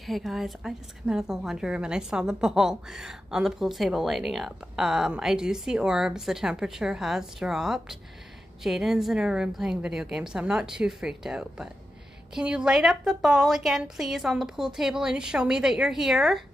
Okay, guys, I just come out of the laundry room and I saw the ball on the pool table lighting up. Um, I do see orbs. The temperature has dropped. Jaden's in her room playing video games, so I'm not too freaked out. But can you light up the ball again, please, on the pool table and show me that you're here?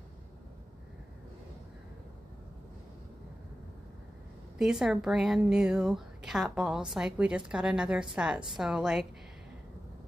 These are brand new cat balls. Like, we just got another set. So, like,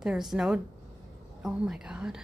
there's no... Oh, my God.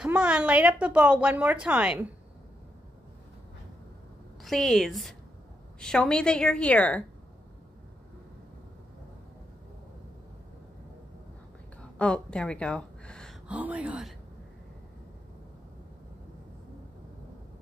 Come on, light up the ball one more time. Please. Show me that you're here. Oh there we go. Oh my god.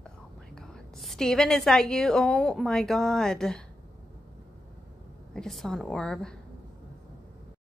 Oh my god. Steven, is that you? Oh my god. I just saw an orb.